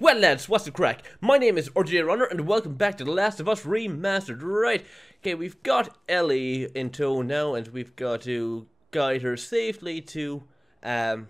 Well lads, what's the crack? My name is RJ Runner and welcome back to The Last of Us Remastered. Right, okay, we've got Ellie in tow now and we've got to guide her safely to, um,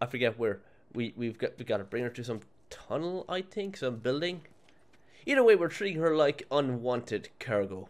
I forget where. We, we've got, we got to bring her to some tunnel, I think, some building. Either way, we're treating her like unwanted cargo.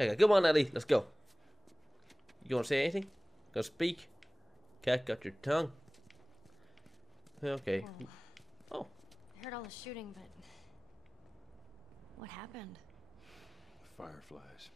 Okay, come on Ellie, let's go. You to say anything? Gonna speak? Cat got your tongue. Okay. Oh. I heard all the shooting, but what happened? Fireflies.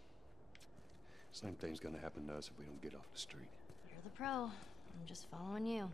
Same thing's gonna happen to us if we don't get off the street. You're the pro. I'm just following you.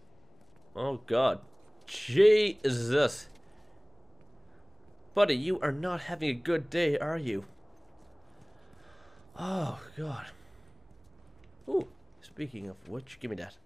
Oh god. Jesus. Buddy, you are not having a good day, are you? Oh god. Ooh, speaking of which, give me that.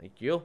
Thank you.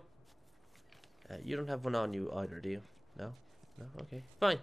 Uh, you don't have one on you either, do you? No? No? Okay, fine.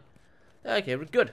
Okay, we're good.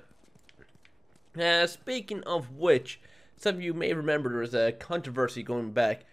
Uh, speaking of which, some of you may remember there was a controversy going back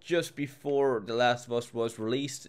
just before The Last of Us was released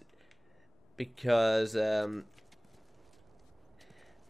because um,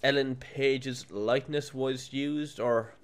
Ellen Page's likeness was used, or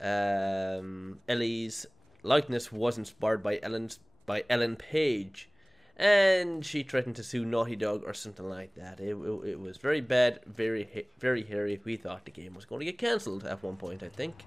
um, Ellie's likeness was inspired by Ellen's by Ellen Page, and she threatened to sue Naughty Dog or something like that. It, it, it was very bad, very very hairy. We thought the game was going to get cancelled at one point, I think,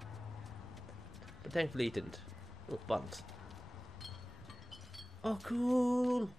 but thankfully it didn't. Oh, buttons. Oh, cool.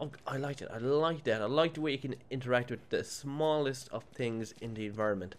Oh, I liked it. I like that. I like the way you can interact with the smallest of things in the environment.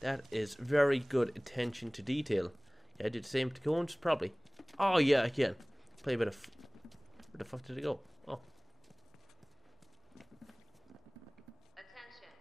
That is very good attention to detail. Yeah, I did the same to cones, probably. Oh, yeah, I can. Play a bit of... Where the fuck did it go? Oh. Attention.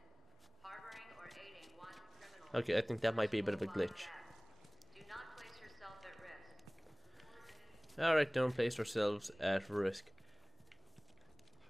Harboring or aiding one criminal. Okay, I think that might be a bit of a glitch. Do not place yourself at risk. Alright, don't place ourselves at risk.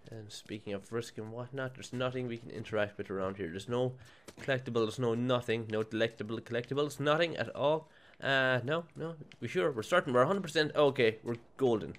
And speaking of risk and whatnot, there's nothing we can interact with around here. There's no collectibles, no nothing, no delectable collectibles, nothing at all. Uh, no, no, we sure, we're certain, we're 100% okay, we're golden.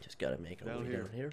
Just gotta make our Down way here. down here.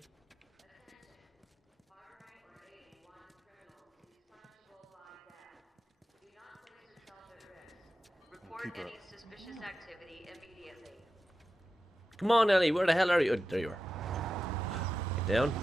Harboring or aiding one criminal is punishable by death. Do not place yourself at risk. Report Keep any up. suspicious activity immediately. Come on, Ellie, where the hell are you? Oh, there you are. Get down.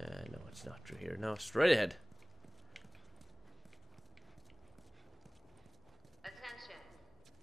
Uh, no, it's not through here. No, straight ahead. Attention.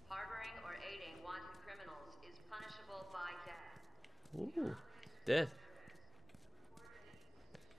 Harboring or aiding wanted criminals is punishable by death. Ooh, death.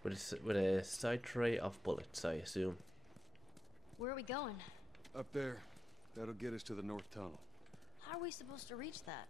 With a, s- with a side tray of bullets, I assume. Where are we going? Up there. That'll get us to the north tunnel. How are we supposed to reach that?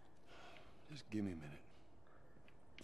Just give me a minute.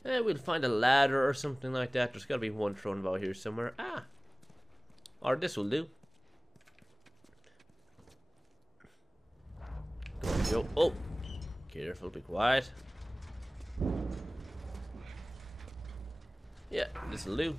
Eh, we'll find a ladder or something like that. There's gotta be one thrown about here somewhere. Ah! Or this will do. Go. Oh! Careful, be quiet. Yeah, this will do.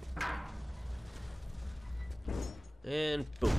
And boom.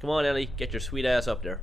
Come on, Ellie, get your sweet ass up there.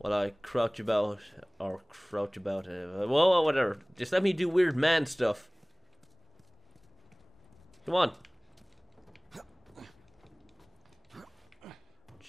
While I crouch about, or crouch about, uh, well, whatever. Just let me do weird man stuff. Come on.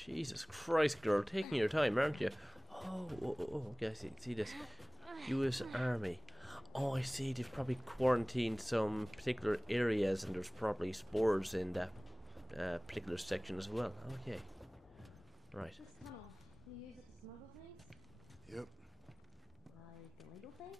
Jesus Christ, girl, taking your time, aren't you? Oh, oh, oh, oh, okay, I see, see this. U.S. Army. Oh, I see, they've probably quarantined some particular areas and there's probably spores in that uh, particular section as well. Okay. Right. This tunnel. You use it to smuggle things? Yep. Like illegal things?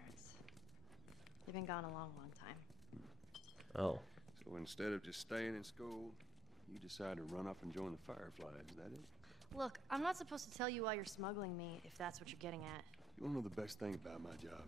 They've been gone a long, long time. Oh. So instead of just staying in school, you decide to run off and join the Fireflies, is that it? Look, I'm not supposed to tell you why you're smuggling me, if that's what you're getting at. You wanna know the best thing about my job?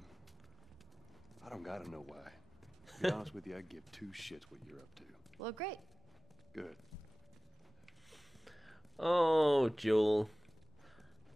I don't gotta know why. To be honest with you, I give two shits what you're up to. Well, great. Good. Oh, Joel.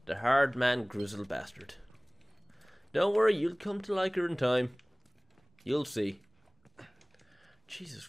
The hard man grizzle bastard. Don't worry, you'll come to like her in time. You'll see. Jesus.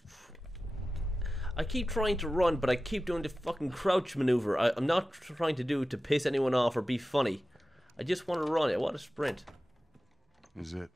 I keep trying to run, but I keep doing the fucking crouch maneuver. I, I'm not trying to do it to piss anyone off or be funny. I just want to run. I want to sprint. Is it?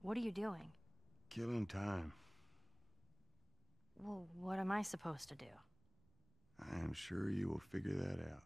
What are you doing? Killing time. Well, what am I supposed to do? I am sure you will figure that out.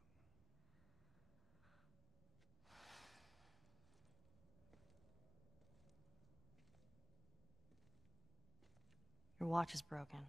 Your watch is broken.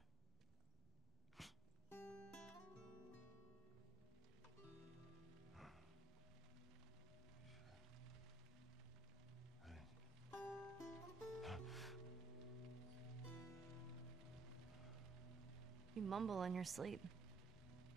Mumble in your sleep.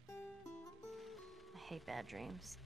I hate bad dreams.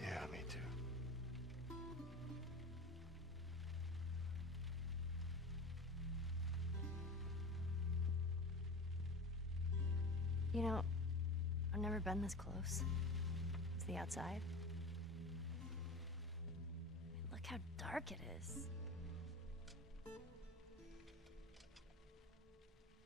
Yeah, me too. You know, I've never been this close to the outside. Look how dark it is.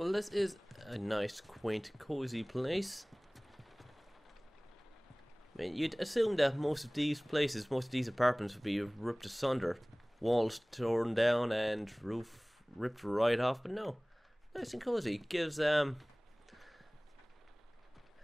Well, this is a nice, quaint, cozy place. I mean, you'd assume that most of these places, most of these apartments would be ripped asunder, walls torn down, and roof ripped right off. But no, nice and cozy. Gives um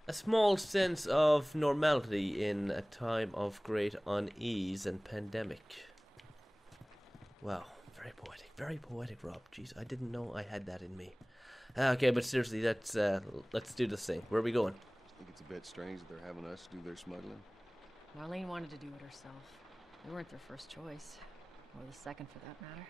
a small sense of normality in a time of great unease and pandemic. Wow, very poetic, very poetic, Rob. Jeez, I didn't know I had that in me. Ah, Okay, but seriously, let's uh, let's do this thing. Where are we going? I Think it's a bit strange that they're having us do their smuggling? Marlene wanted to do it herself. We weren't their first choice. Or the second, for that matter.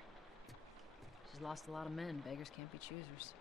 She's lost a lot of men. Beggars can't be choosers.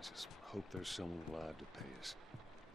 I just hope there's someone alive to pay us.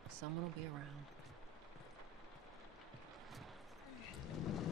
Someone will be around.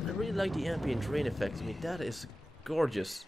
I really like the ambient rain effects. I mean, that is gorgeous.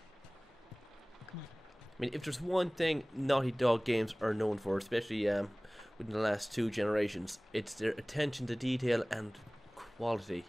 I mean, if there's one thing Naughty Dog games are known for, especially um, within the last two generations, it's their attention to detail and quality.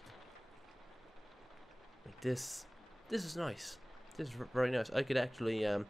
Like this, this is nice. This is very nice. I could actually um,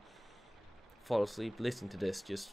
fall asleep listening to this. Just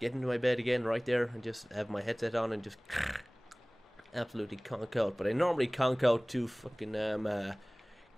get into my bed again right there and just have my headset on and just absolutely conk out. But I normally conk out to fucking um, uh,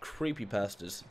creepy pastas.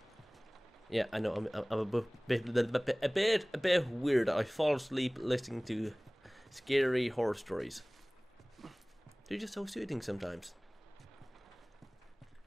Yeah, I know. I'm, I'm a bit, a bit, a bit, a bit weird. I fall asleep listening to scary horror stories. They're just so soothing sometimes.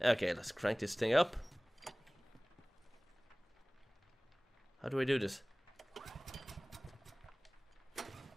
Okay, let's crank this thing up. How do I do this?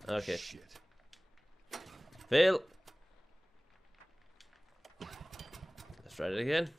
Okay, Shit. fail. Let's try it again.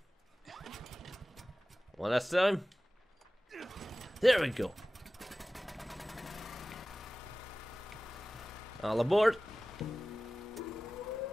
One last time. There we go. All aboard.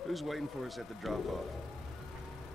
Who's waiting for us at the drop-off?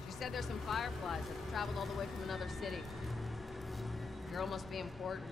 She said there's some fireflies that have traveled all the way from another city. Girl must be important.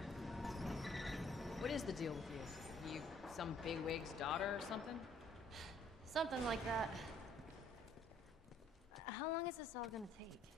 What is the deal with you? You some bigwig's daughter or something? Something like that. How long is this all gonna take?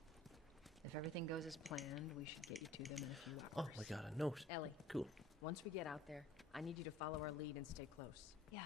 If everything goes as planned, we should get you to them in a few oh, hours. Oh my god, a note. Ellie, Cool. once we get out there, I need you to follow our lead and stay close. Yeah,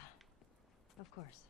of course.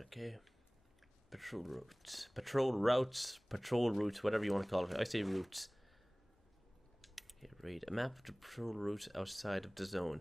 Okay. Patrol routes. Patrol routes. Patrol routes, whatever you want to call it. I say routes. Okay, read. A map of the patrol route outside of the zone.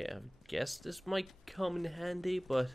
Okay, I guess this might come in handy, but...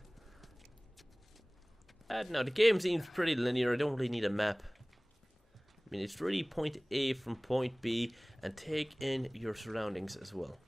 Uh, no, the game seems pretty linear. I don't really need a map. I mean, it's really point A from point B, and take in your surroundings as well.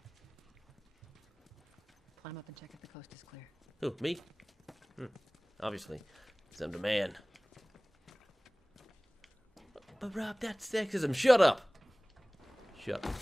Climb up and check if the coast is clear. Who, me? Hmm. obviously, because I'm the man. But Rob, that's sexism. Shut up! Shut up.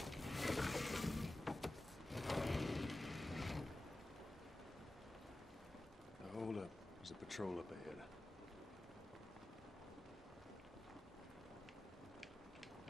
Now, hold up. There's a patrol up ahead.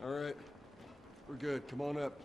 All right. We're good. Come on up.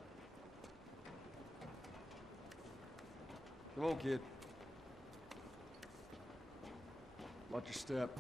Come on, kid. Watch your step.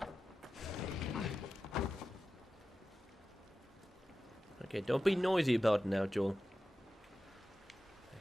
Okay, don't be noisy about it now, Joel.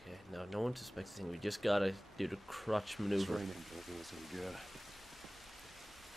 Okay, now no one suspects anything. We just gotta do the crutch maneuver. Don't do us any good.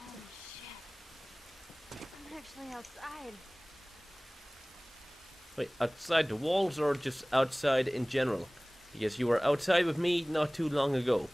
Holy shit. I'm actually outside. Wait, outside the walls or just outside in general? Because you were outside with me not too long ago.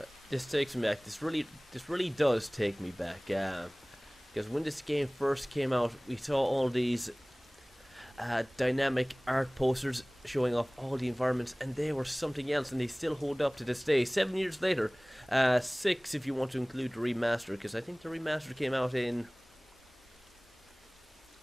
Uh, This takes me back. This really, this really does take me back. Uh, because when this game first came out, we saw all these uh, dynamic art posters showing off all the environments, and they were something else, and they still hold up to this day. Seven years later, uh, six if you want to include the remaster, because I think the remaster came out in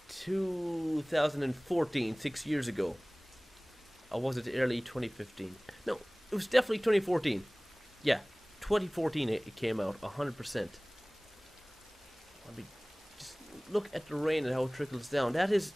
2014, six years ago. Or was it early 2015? No, it was definitely 2014. Yeah, 2014 it, it came out, 100%. I mean, just look at the rain and how it trickles down. That is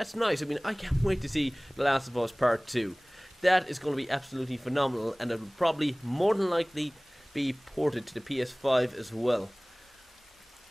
that's nice. I mean, I can't wait to see The Last of Us Part 2. That is going to be absolutely phenomenal, and it will probably, more than likely, be ported to the PS5 as well.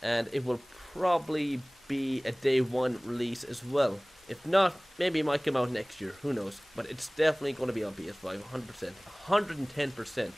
And it will probably be a day one release as well. If not, maybe it might come out next year. Who knows? But it's definitely going to be on PS5, 100%. 110%.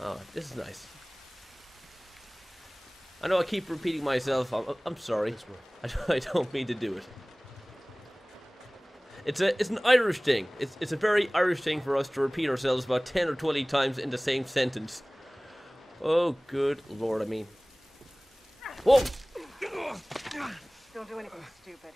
Oh, this is nice. I know I keep repeating myself. I'm, I'm sorry. I don't, I don't mean to do it. It's a it's an Irish thing. It's it's a very Irish thing for us to repeat ourselves about ten or twenty times in the same sentence. Oh, good lord! I mean, whoa! Don't do anything stupid.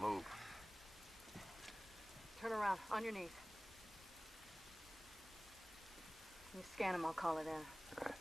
Move. Turn around, on your knees. You scan him, I'll call it in.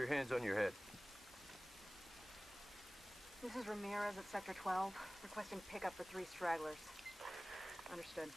Put your hands on your head. This is Ramirez at Sector 12, requesting pickup for three stragglers. Understood.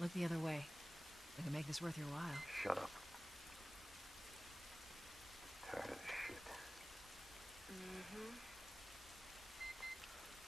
Look the other way. We can make this worth your while. Shut up. Tired of this shit. Mm-hmm.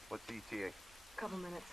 What's the ETA? Couple minutes.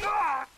Fuck!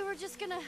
We were just gonna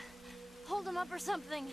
hold him up or something.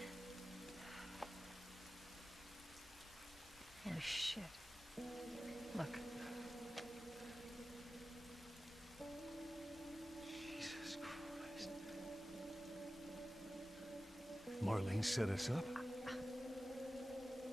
Oh, shit. Look. Jesus Christ. Marlene set us up?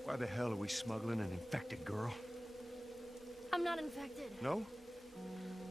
Why the hell are we smuggling an infected girl? I'm not infected. No?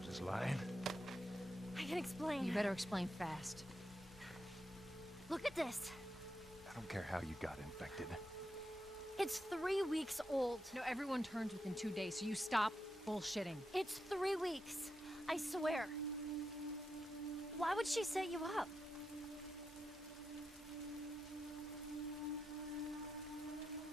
Was this lying? I can explain. You better explain fast. Look at this. I don't care how you got infected. It's three weeks old. No, everyone turns within two days, so you stop bullshitting. It's three weeks. I swear. Why would she set you up?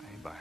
I ain't buying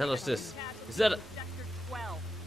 hell is this? Is that a...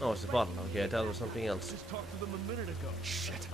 Oh, it's a bottle. Okay, I thought it was something else. Just talked to them a minute ago. Shit.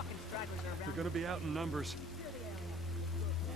They're gonna be out in numbers.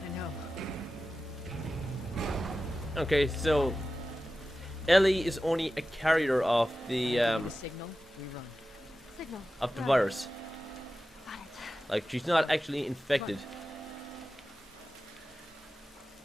I know. Okay, so... Ellie is only a carrier of the, um, Signal, we run. Signal. of the Run. virus. Like, she's not actually infected.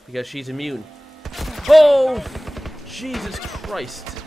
Because she's immune. Oh! Jesus Christ.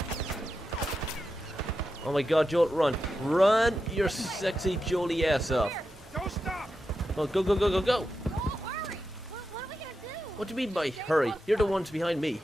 Oh my god, Joel, run. Run your sexy jolly ass off. Don't stop! Oh, go, go, go, go, go. What, what are we gonna do? You mean by hurry? You're the ones behind me.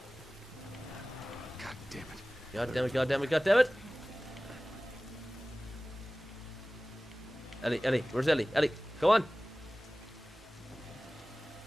God damn it. God damn it, god damn it, god damn it. Ellie, Ellie, where's Ellie? Ellie, go on.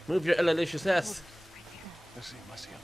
Move your Ellilicious ass. I see him, I see him.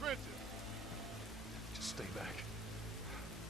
Trenches. Just stay back.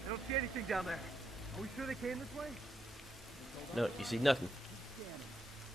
I don't see anything down there. Are we sure they came this way? No, you see nothing.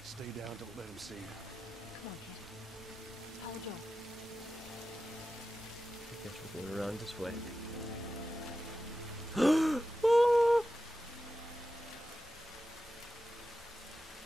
Stay down, don't let him see you. Come on, kid. Follow Joel. I guess we're going around this way.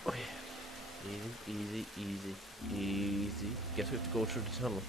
Oh, yeah. Easy, easy, easy, easy. Guess we have to go through the tunnel.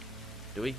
Do we?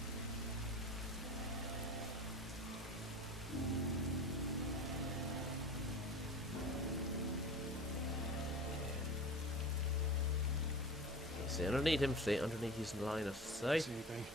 Okay, Stay underneath him, see underneath his line of sight. See anything?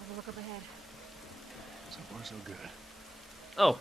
Have a look up ahead. So far, so good. Oh,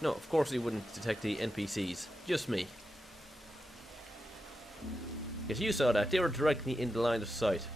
no, of course he wouldn't detect the NPCs. Just me. Because you saw that, they were directly in the line of sight.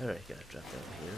Alright, gotta drop down here.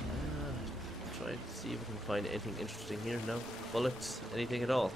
Uh, try to see if we can find anything interesting here. No? Bullets? Anything at all?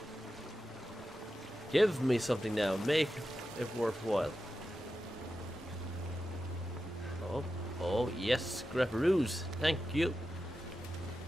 Give me something now. Make it worthwhile. Oh, oh, yes, scraparoos. Thank you.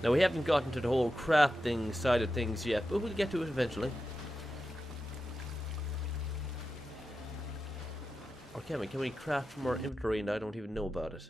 Now, we haven't gotten to the whole crafting side of things yet, but we'll get to it eventually. Or can we? Can we craft from our inventory and I don't even know about it?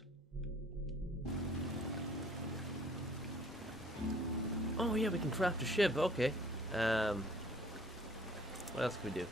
Oh yeah, we can craft a shiv, okay. Um, what else can we do?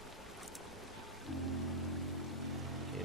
Okay,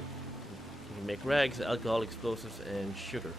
we can make rags, alcohol, explosives, and sugar.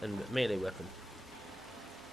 And melee weapon.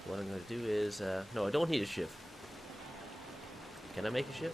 What I'm gonna do is, uh, no, I don't need a shiv. Can I make a shiv?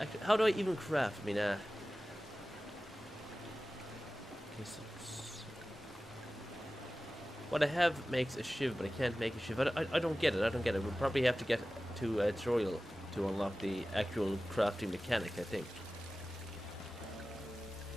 Actually, how do I even craft? I mean, uh, what I have makes a shiv, but I can't make a shiv. I, I, I don't get it. I don't get it. We'll probably have to get to a tutorial to unlock the actual crafting mechanic. I think.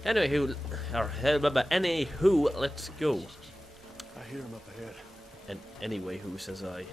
Anyway, who, or hell, blah, blah, anywho, let's go. I hear him up ahead. And anyway, who says I? Okay,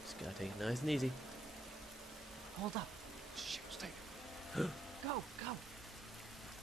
just gotta take it nice and easy. Hold up. Shit, stay. Go, go.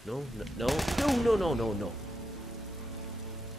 No, no, no, no, no, no, no,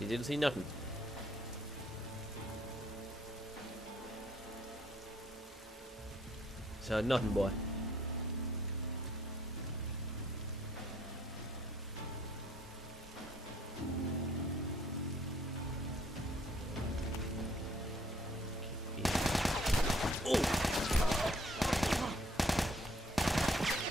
He didn't see nothing. So nothing, boy.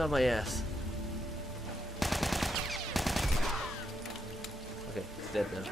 on my ass. Okay, he's dead now.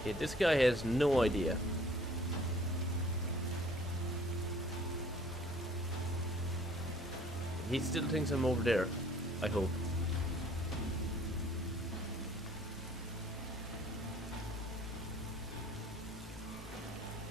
Okay, this guy has no idea. He still thinks I'm over there. I hope.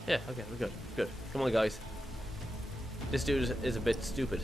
Yeah, okay, we're good. Good. Come on, guys. This dude is, is a bit stupid.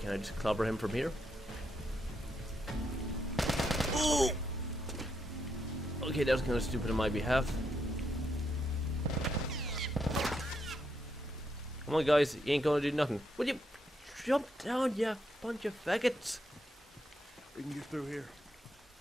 Can I just clobber him from here? Ooh! Okay, that was kind of stupid on my behalf. Come on, guys. You ain't gonna do nothing. Will you jump down, you bunch of faggots? We can get through here.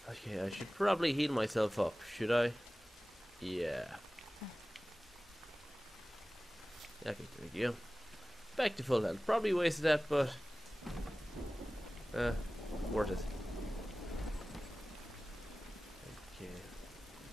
Okay, I should probably heal myself up, should I? Yeah. Okay, there we go. Back to full health. Probably wasted that, but... Uh, worth it. Okay.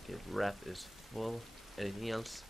Okay, wrap is full. Anything else?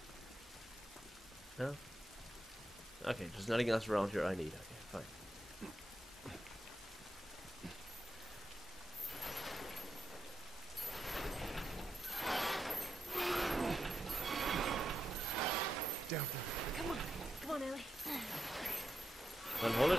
No? Okay, there's nothing else around here I need. Okay, fine. Down for it. Come on. Come on, Ellie. Unhold it.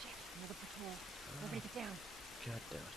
Shit, another patrol. Everybody get down. God damn it.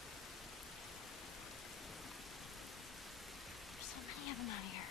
There's so many of them out here.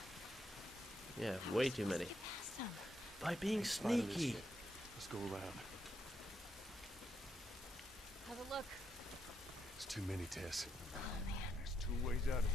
Yeah, How are way too many. to get past them? By being Make spot of this sneaky. Let's go around. Have a look? It's too many, Tess. Oh, man. There's two ways out of here.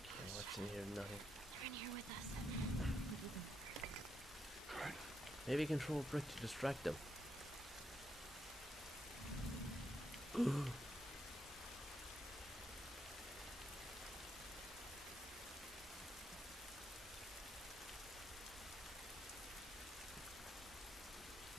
Okay, what's in here? Nothing. They're in here with us. Maybe control brick to distract them.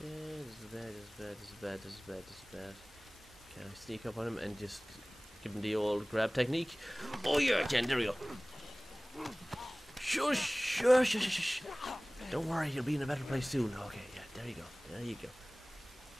Yeah, this is bad, this is bad, this is bad, this is bad, this is bad. Can I sneak up on him and just give him the old grab technique? Oh yeah, I can, there we go. Shush, shush, shush, shush, shush. Don't worry, you'll be in a better place soon. Okay, yeah, there you go, there you go.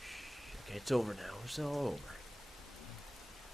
Shh. Okay, it's over now, it's all over.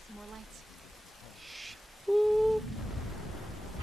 Some more lights. Woo.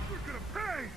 We're gonna pay!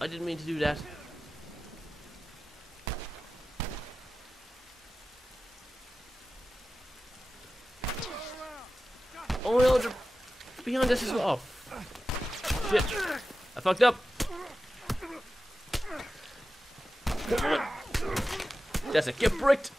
I didn't mean to do that. Oh no, they're behind us as well. Shit. I fucked up. Come. That's it. Get bricked.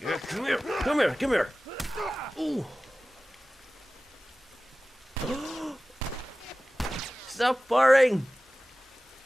Yeah, come here. Come here. Come here. Ooh. Stop firing!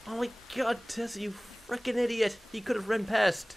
Oh my god, Tessa, you freaking idiot! He could have run past.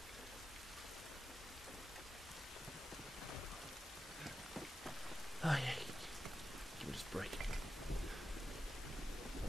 Oh yeah. Give me this break.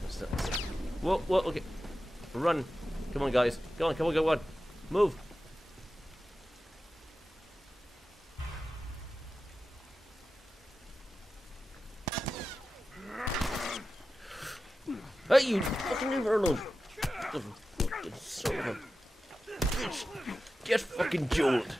Stop. Whoa, whoa, okay. Run. Come on, guys. Go on, come on, go on. Move. Hey, you fucking leave her alone. Get fucking jolted.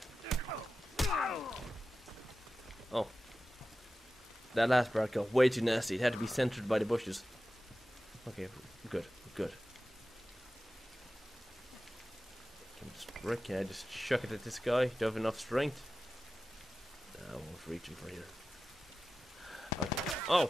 Oh. That last part got way too nasty. It had to be centered by the bushes. Okay, good, good. Can just brick? Can I just chuck it at this guy? Do I have enough strength? I won't reach him for here. Okay. Oh!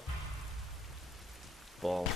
Balls.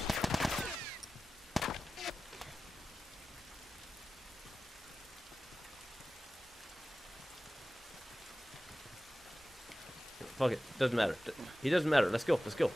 Fuck it. Doesn't matter. He doesn't matter. Let's go. Let's go.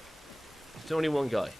It's only one guy.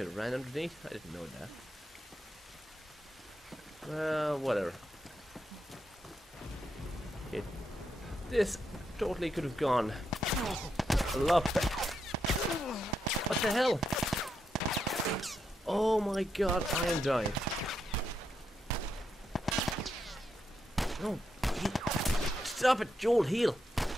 Have ran underneath. I didn't know that. Well, whatever. It. This totally could have gone better. What the hell? Oh my god, I am dying. Oh, no. He- Stop it, Joel, heal.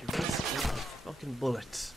You're wasting fucking bullets.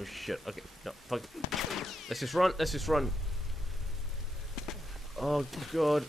Oh shit. Okay. No. Fuck. Let's just run. Let's just run. Oh god.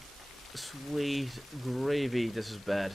Sweet gravy. This is bad.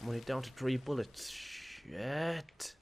I'm only down to three bullets. Shit.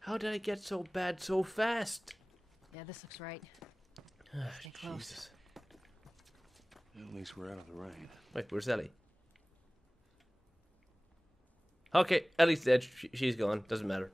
How did I get so bad so fast? Yeah, this looks right. Ah, Stay close. Jesus. At least we're out of the rain. Wait, where's Ellie? Okay, Ellie's dead. She, she's gone. Doesn't matter.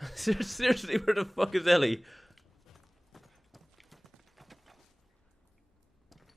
Seriously, where the fuck is Ellie?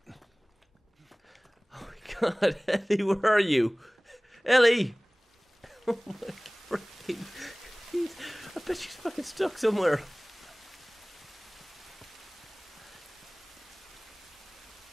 Oh my god, Ellie, where are you? Ellie! Oh my freaking. Jeez, I bet she's fucking stuck somewhere.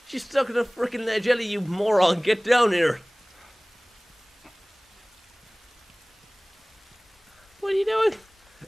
She's stuck in a freaking ledge. Ellie, you moron, get down here. What are you doing?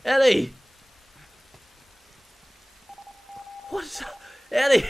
Ellie! What's up? Ellie?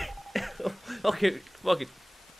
okay, fuck it.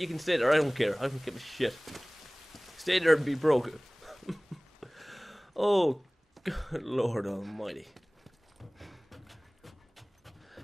You can stay there, I don't care. I don't give a shit. Stay there and be broke. oh, God, Lord almighty.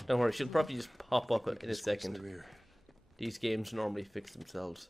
Don't worry, she'll probably just pop up in a second. through here. These games normally fix themselves.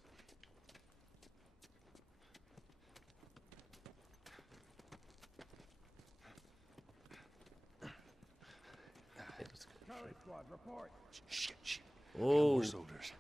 Shit, shit. Oh, More soldiers.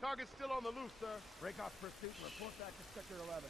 Target's still on the loose, sir. Break off pursuit and report back to Sector 11.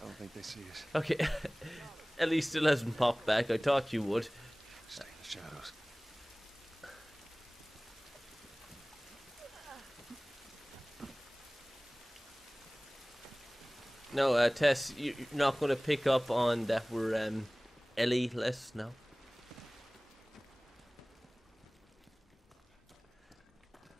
I don't think they see us. okay. Ellie still hasn't popped back. I thought you would. Stay in the shadows. No, uh, Tess, you- you're not going to pick up on that we're um, Ellie less now.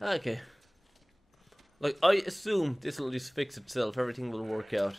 Okay. Like, I assume this will just fix itself. Everything will work out.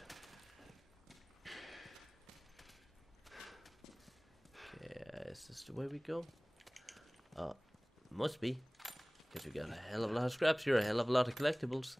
Yeah, is this the way we go? Uh, must be. Because we got a hell of a lot of scraps here, a hell of a lot of collectibles.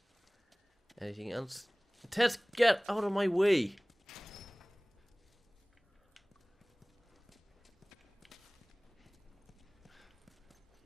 Anything else? Tess, get out of my way!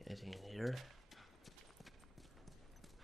Anything in here?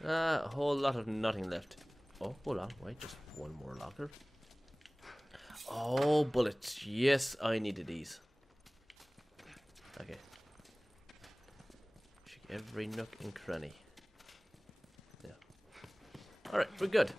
Ah, a whole lot of nothing left. Oh, hold on, wait, just one more locker. Oh, bullets. Yes, I needed these. Okay. Check every nook and cranny. Yeah. Alright, we're good.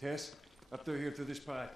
Tess, up through here through this pipe.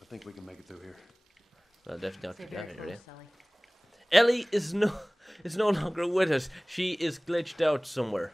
I think we can make it through here. Well, definitely not Stay to very die close, here, Ellie. yeah. Ellie is no is no longer with us. She is glitched out somewhere.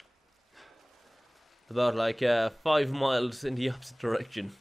About like uh, five miles in the opposite direction.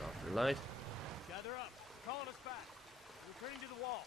Off the light. Gather up. Calling us back. Returning to the wall.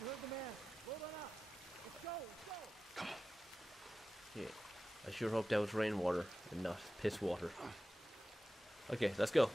You heard the man. Load on up. Let's go. Let's go. Yeah. I sure hope that was rainwater and not piss water. Okay, let's go.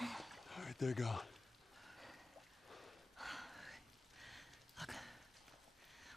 All right, they're gone.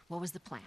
What was the plan?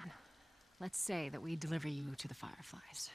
Let's say that we deliver you to the Fireflies.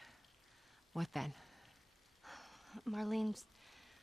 What then? Marlene,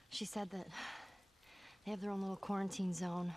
she said that they have their own little quarantine zone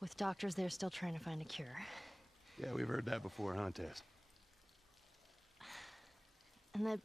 with doctors there still trying to find a cure. Yeah, we've heard that before, huh, Tess? And that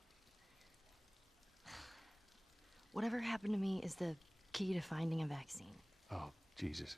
whatever happened to me is the key to finding a vaccine. Oh, Jesus.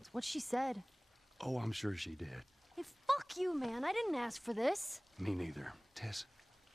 It's what she said. Oh, I'm sure she did. Hey, fuck you, man. I didn't ask for this. Me neither. Tess,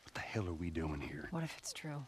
what the hell are we doing here? What if it's true?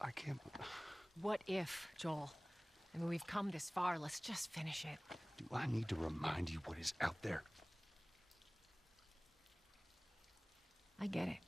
I can't. What if, Joel? I mean, we've come this far. Let's just finish it. Do I need to remind you what is out there? I get it.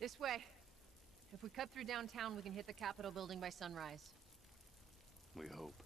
This way. If we cut through downtown, we can hit the Capitol building by sunrise. We hope.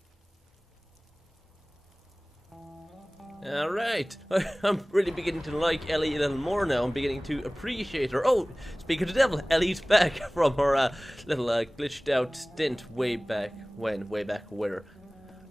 All right, I'm really beginning to like Ellie a little more now. I'm beginning to appreciate her. Oh, speak of the devil, Ellie's back from her uh, little uh, glitched out stint way back when, way back where.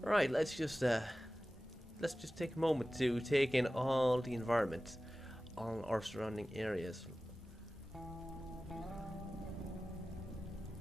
All right, let's just uh, let's just take a moment to take in all the environment, all our surrounding areas.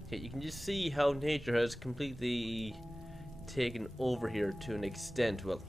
Okay, you can just see how nature has completely taken over here to an extent. Well,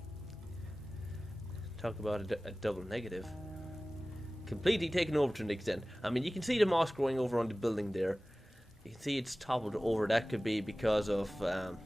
talk about a, double negative. Completely taken over to an extent. I mean, you can see the moss growing over on the building there. You can see it's toppled over. That could be because of, um,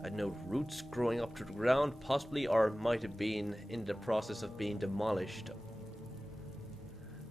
I don't know, roots growing up to the ground, possibly, or might have been in the process of being demolished.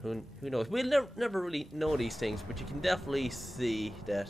Who, who knows? We'll never, never really know these things, but you can definitely see that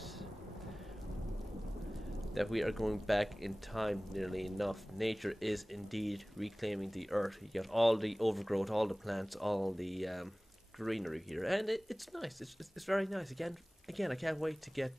that we are going back in time nearly enough. Nature is indeed reclaiming the earth. You get all the overgrowth, all the plants, all the um, greenery here, and it, it's nice. It's, it's it's very nice. Again, again, I can't wait to get,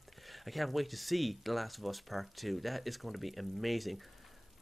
I can't wait to see The Last of Us Part Two. That is going to be amazing.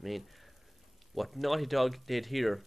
I mean, what Naughty Dog did here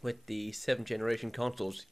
with the seventh generation consoles,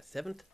seventh,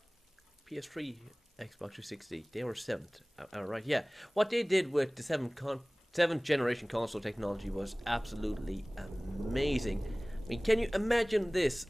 PS3, Xbox 360. They were seventh. Uh, uh, right, yeah. What they did with the seventh con- seventh generation console technology was absolutely amazing. I mean, can you imagine this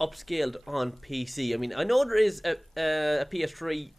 upscaled on PC? I mean, I know there is a, a, a PS3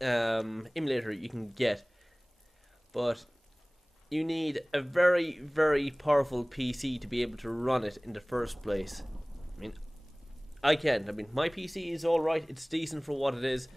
um, emulator you can get, but you need a very, very powerful PC to be able to run it in the first place. I mean, I can't. I mean, my PC is alright, it's decent for what it is.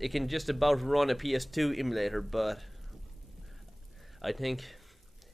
It can just about run a PS2 emulator, but I think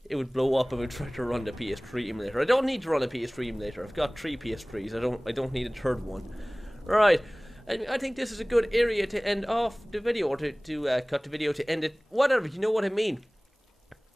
it would blow up if I tried to run the PS3 emulator. I don't need to run a PS3 emulator. I've got three PS3s. I don't. I don't need a third one. Right. I, I think this is a good area to end off the video, or to to uh, cut the video to end it. Whatever. You know what I mean.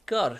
God,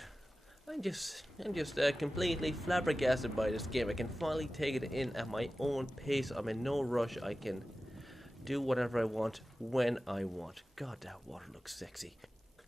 I'm just I'm just uh, completely flabbergasted by this game. I can finally take it in at my own pace. I'm in no rush. I can do whatever I want when I want. God, that water looks sexy.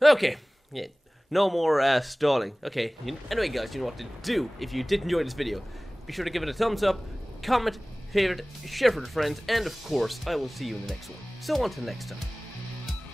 Okay, yeah, no more uh, stalling. Okay, anyway, guys, you know what to do. If you did enjoy this video, be sure to give it a thumbs up, comment, favorite, share with friends, and of course, I will see you in the next one. So until next time,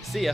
see ya.